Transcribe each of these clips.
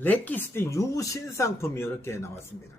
레키스틴 유신상품이 이렇게 나왔습니다.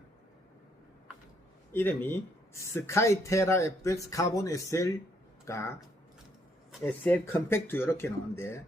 이름이 스카이테라 FX 카본 SL과 SL 컴팩트 이렇게 나오는데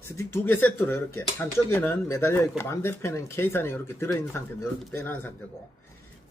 스틱 두 개 세트로 이렇게 한쪽에는 매달려 있고 반대편은 안에 이렇게 들어있는 상태인데 이렇게 빼놓은 상태고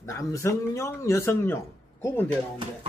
남성용 여성용 구분되어 나오는데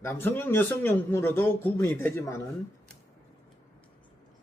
남성용 여성용으로도 구분이 되지만은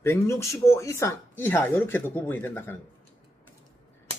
165 이상 이하 이렇게도 구분이 된다 하는 거예요.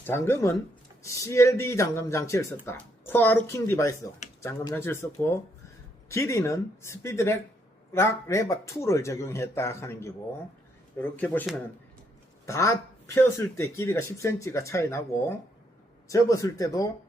잠금은 CLD 잠금 장치를 썼다. 코아 루킹 디바이스 잠금 장치를 썼고 길이는 스피드렉 락 레버 2를 적용했다 하는 게고 이렇게 보시면 다 펴었을 때 길이가 10cm가 차이 나고 접었을 때도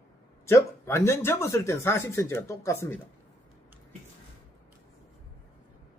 접 완전 접었을 때는 40cm가 똑같습니다.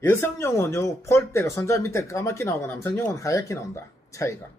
여성용은 요 폴대가 손잡이 밑에 까맣게 나오고 남성용은 하얗게 나온다. 차이가.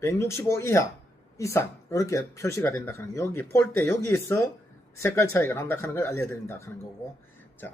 165 이하 이상 이렇게 표시가 된다 하는 거. 여기 폴대 여기에서 색깔 차이가 난다 하는 걸 알려드린다 하는 거고. 자,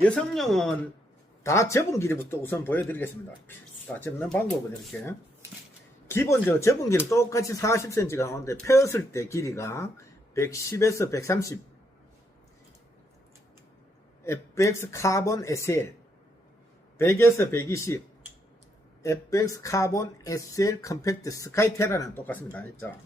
여성용은 다 접은 길이부터 우선 보여드리겠습니다. 다 접는 방법은 이렇게. 기본적으로 접은 길은 똑같이 40cm가 나오는데 펴었을 때 길이가 110에서 130 FX 카본 SL 100에서 120 FX 카본 SL 컴팩트 스카이테라는 똑같습니다. 진짜.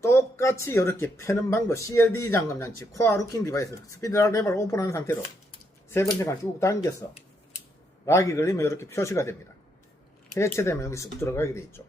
똑같이 이렇게 펴는 방법 CLD 잠금 장치 코어 루킹 디바이스 스피드 락 레버를 오픈한 상태로 세 번째 간 쭉 당겨서 락이 걸리면 이렇게 표시가 됩니다. 해체되면 여기 쑥 들어가게 돼 있죠.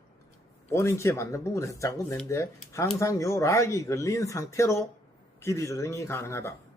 본인 키에 맞는 부분에서 잠금되는데 항상 요 락이 걸린 상태로 길이 조정이 가능하다.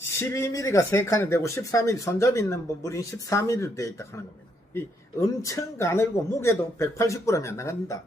12mm가 3칸이 되고 13mm 손잡이 있는 부분이 14mm로 되어 있다 하는 겁니다. 이 엄청 가늘고 무게도 180g이 안 나간다.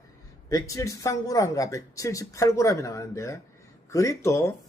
173g과 178g이 나가는데 그립도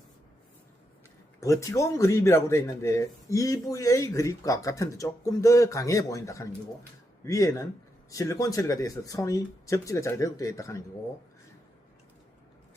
버티건 그립이라고 되어 있는데 EVA 그립과 같은데 조금 더 강해 보인다 하는 거고 위에는 실리콘 처리가 되어 있어 손이 접지가 잘 되고 되어 있다 하는 거고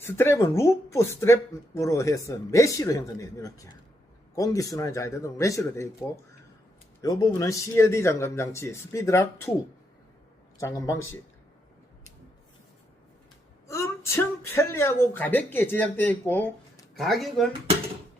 스트랩은 루프 스트랩으로 해서 메쉬로 형성되어 있습니다. 이렇게 공기순환이 잘 되도록 메쉬로 되어 있고 이 부분은 CLD 잠금 장치 스피드락 2 잠금 방식. 엄청 편리하고 가볍게 제작되어 있고 가격은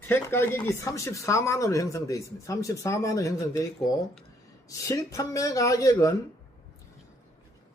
택 가격이 34만원으로 형성되어 있습니다. 34만원 형성되어 있고 실판매 가격은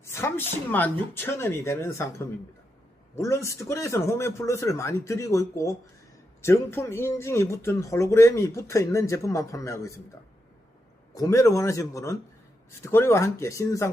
30만 6천원이 되는 상품입니다. 물론 스티커에서는 홈에 플러스를 많이 드리고 있고 정품 인증이 붙은 홀로그램이 붙어 있는 제품만 판매하고 있습니다. 구매를 원하시는 분은 스티커리와 함께 신상